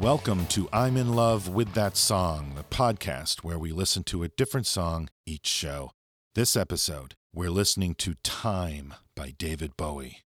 Welcome to I'm in Love with That Song, the podcast where we listen to a different song each show. This episode, we're listening to Time by David Bowie.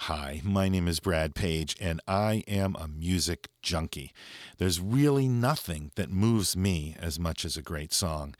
Hi, my name is Brad Page, and I am a music junkie. There's really nothing that moves me as much as a great song.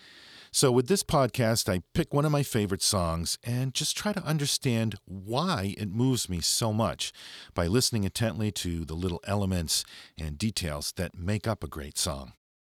So, with this podcast, I pick one of my favorite songs and just try to understand why it moves me so much by listening intently to the little elements and details that make up a great song.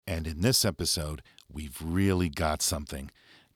And in this episode, we've really got something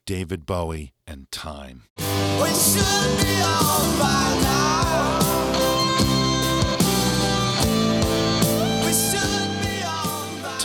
David Bowie and Time.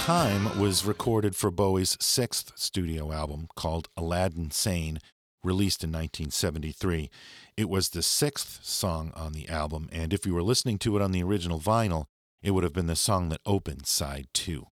Time was recorded for Bowie's sixth studio album called Aladdin Sane, released in 1973. It was the sixth song on the album, and if you were listening to it on the original vinyl, it would have been the song that opened side two.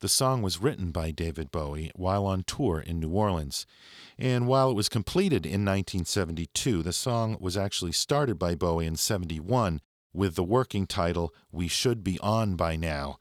The song was written by David Bowie while on tour in New Orleans. And while it was completed in 1972, the song was actually started by Bowie in 71 with the working title We Should Be On By Now,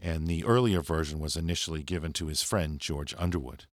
and the earlier version was initially given to his friend George Underwood.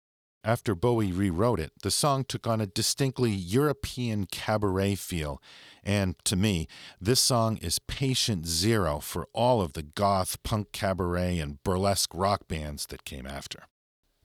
After Bowie rewrote it, the song took on a distinctly European cabaret feel, and to me, this song is patient zero for all of the goth, punk cabaret, and burlesque rock bands that came after.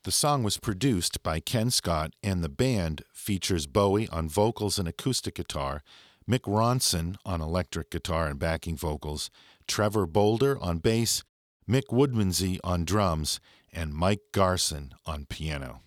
The song was produced by Ken Scott, and the band features Bowie on vocals and acoustic guitar, Mick Ronson on electric guitar and backing vocals, Trevor Bolder on bass, Mick Woodmansey on drums, and Mike Garson on piano.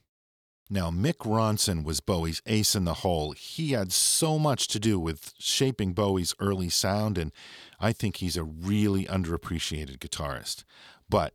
Now, Mick Ronson was Bowie's ace in the hole. He had so much to do with shaping Bowie's early sound, and I think he's a really underappreciated guitarist. But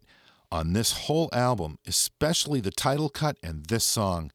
on this whole album, especially the title cut and this song,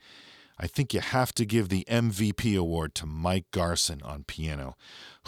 I think you have to give the MVP award to Mike Garson on piano,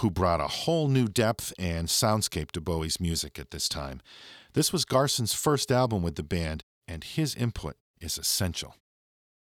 who brought a whole new depth and soundscape to Bowie's music at this time. This was Garson's first album with the band, and his input is essential.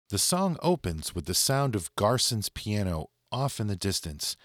The song opens with the sound of Garson's piano off in the distance.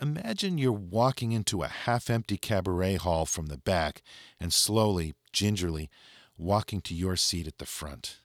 Imagine you're walking into a half empty cabaret hall from the back and slowly, gingerly, walking to your seat at the front.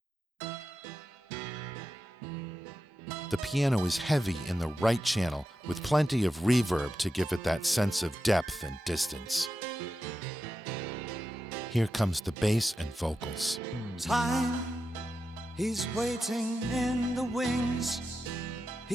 The piano is heavy in the right channel with plenty of reverb to give it that sense of depth and distance. Here comes the bass and vocals. Time, he's waiting in the wings.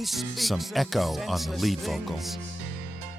Some echo on the lead vocal.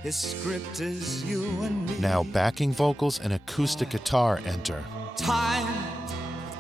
His script is you and me. Now backing vocals and acoustic guitar enter. Time,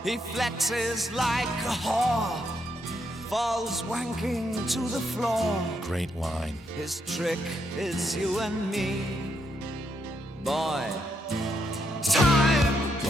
he flexes like a whore. Falls wanking to the floor. Great line. His trick is you and me. Boy,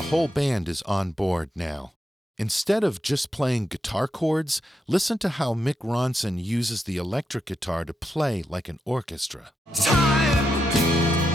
whole band is on board now. Instead of just playing guitar chords, listen to how Mick Ronson uses the electric guitar to play like an orchestra. Time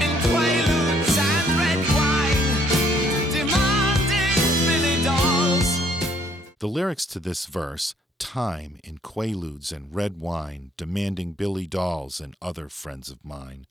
in and red wine, demanding Billy dolls. The lyrics to this verse, time in quaaludes and red wine, demanding Billy dolls and other friends of mine.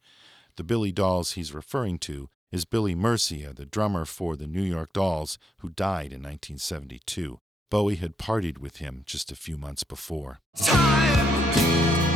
The Billy dolls he's referring to is Billy Murcia, the drummer for the New York Dolls, who died in 1972. Bowie had partied with him just a few months before. Time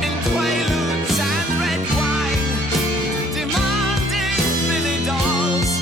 in quaaludes and red wine, demanding Billy dolls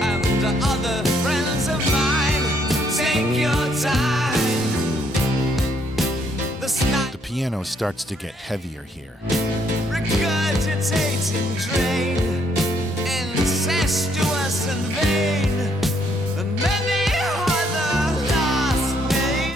and other friends of mine. Take your time. The snot The piano starts to get heavier here.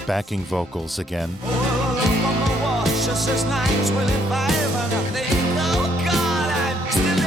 Backing vocals again. All up on my watch, just says 9:25, and I think, oh God, I'm still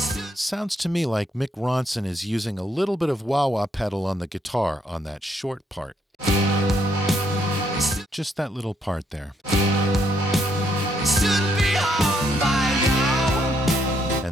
alive. Sounds to me like Mick Ronson is using a little bit of wah wah pedal on the guitar on that short part. Just that little part there.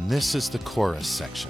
And this is the chorus section.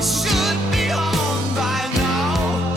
Should be home by now.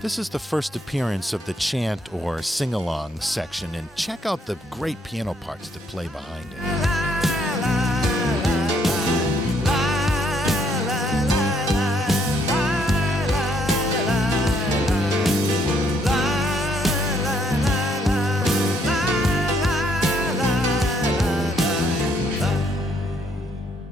This is the first appearance of the chant or sing along section, and check out the great piano parts that play behind it.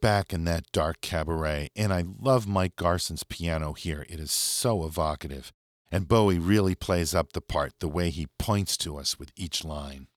Back in that dark cabaret, and I love Mike Garson's piano here. It is so evocative. And Bowie really plays up the part the way he points to us with each line.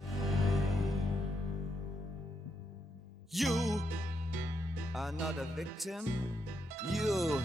You are not a victim. You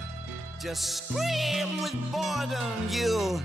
just scream with boredom. You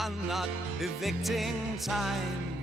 are not evicting time.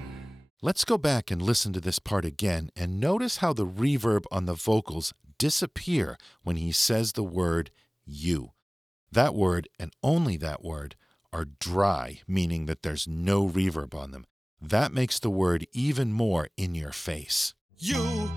Let's go back and listen to this part again and notice how the reverb on the vocals disappear when he says the word you. That word and only that word are dry, meaning that there's no reverb on them. That makes the word even more in your face. You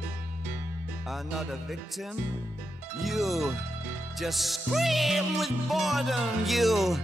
are not a victim. You just scream with boredom. You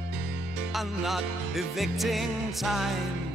are not evicting time.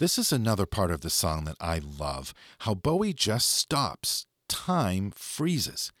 This is another part of the song that I love how Bowie just stops, time freezes,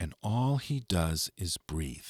and all he does is breathe.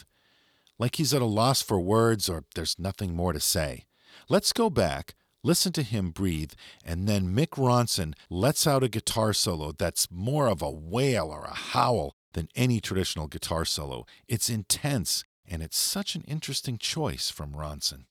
Like he's at a loss for words or there's nothing more to say. Let's go back, listen to him breathe, and then Mick Ronson lets out a guitar solo that's more of a wail or a howl than any traditional guitar solo. It's intense, and it's such an interesting choice from Ronson.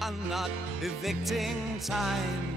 I'm not evicting time.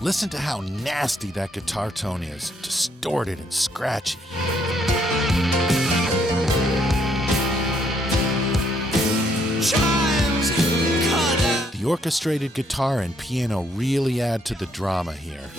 Listen to how nasty that guitar tone is, distorted and scratchy. Chimes cut out. The orchestrated guitar and piano really add to the drama here.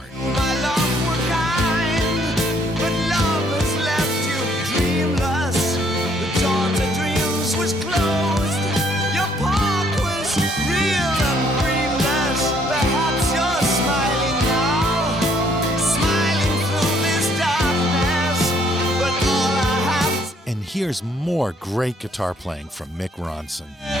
Darkness. But all I have And here's more great guitar playing from Mick Ronson.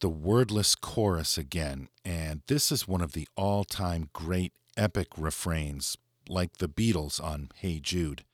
The wordless chorus again, and this is one of the all time great epic refrains, like the Beatles on Hey Jude.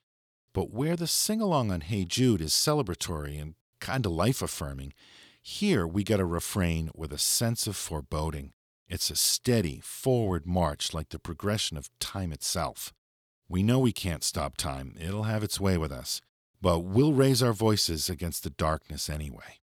But where the sing along on Hey Jude is celebratory and kind of life affirming, here we get a refrain with a sense of foreboding. It's a steady, forward march like the progression of time itself. We know we can't stop time, it'll have its way with us, but we'll raise our voices against the darkness anyway.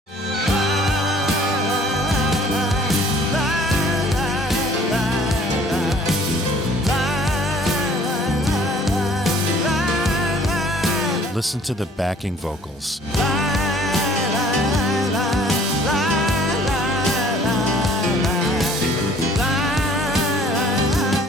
Listen to the backing vocals.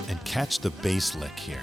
And catch the bass lick here.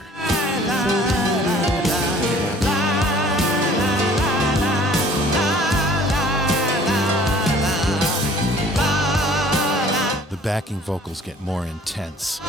The backing vocals get more intense.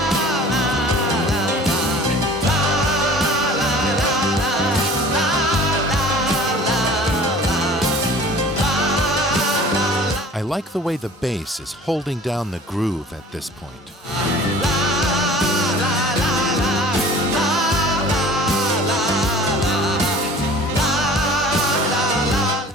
Like the way the bass is holding down the groove at this point.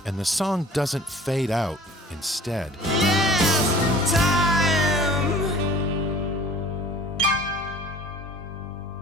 And the song doesn't fade out instead.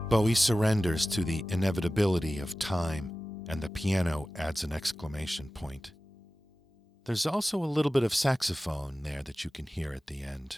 Bowie surrenders to the inevitability of time, and the piano adds an exclamation point. There's also a little bit of saxophone there that you can hear at the end.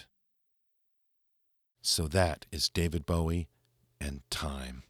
So that is David Bowie and time.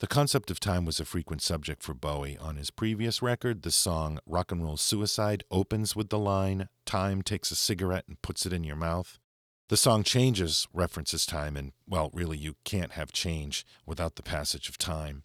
The concept of time was a frequent subject for Bowie. On his previous record, the song Rock and Roll Suicide opens with the line, Time takes a cigarette and puts it in your mouth. The song Changes references time, and, well, really, you can't have change without the passage of time.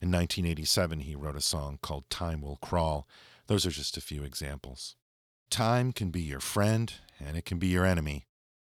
In 1987, he wrote a song called Time Will Crawl. Those are just a few examples. Time can be your friend, and it can be your enemy.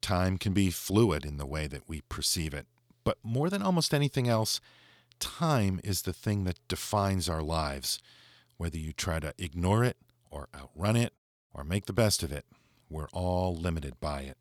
Time can be fluid in the way that we perceive it. But more than almost anything else, time is the thing that defines our lives. Whether you try to ignore it, or outrun it, or make the best of it, we're all limited by it.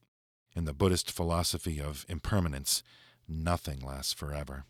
In the Buddhist philosophy of impermanence, nothing lasts forever.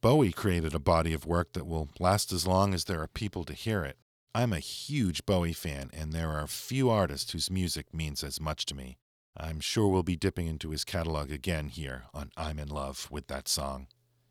Bowie created a body of work that will last as long as there are people to hear it. I'm a huge Bowie fan, and there are few artists whose music means as much to me. I'm sure we'll be dipping into his catalog again here on I'm in Love with that song.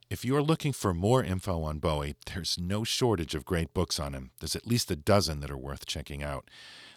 If you're looking for more info on Bowie, there's no shortage of great books on him. There's at least a dozen that are worth checking out.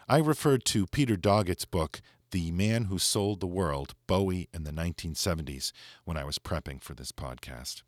I referred to Peter Doggett's book, The Man Who Sold the World Bowie in the 1970s, when I was prepping for this podcast.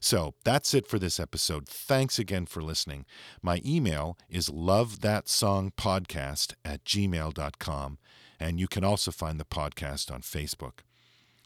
So that's it for this episode. Thanks again for listening. My email is lovethatsongpodcast at gmail.com, and you can also find the podcast on Facebook.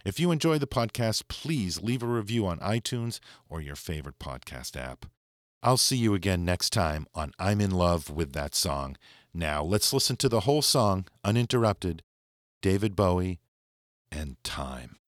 If you enjoy the podcast, please leave a review on iTunes or your favorite podcast app. I'll see you again next time on I'm in Love with That Song. Now let's listen to the whole song, uninterrupted David Bowie and Time.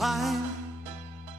Time,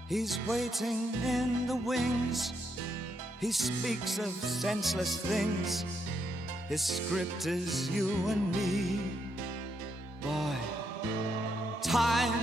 he's waiting in the wings. He speaks of senseless things. His script is you and me. Boy, time,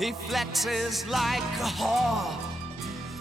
he flexes like a whore,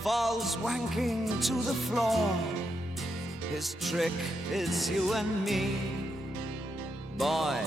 falls wanking to the floor. His trick is you and me. Boy,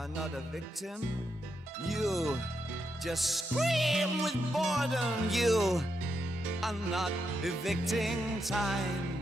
are not a victim. You just scream with boredom. You are not evicting time.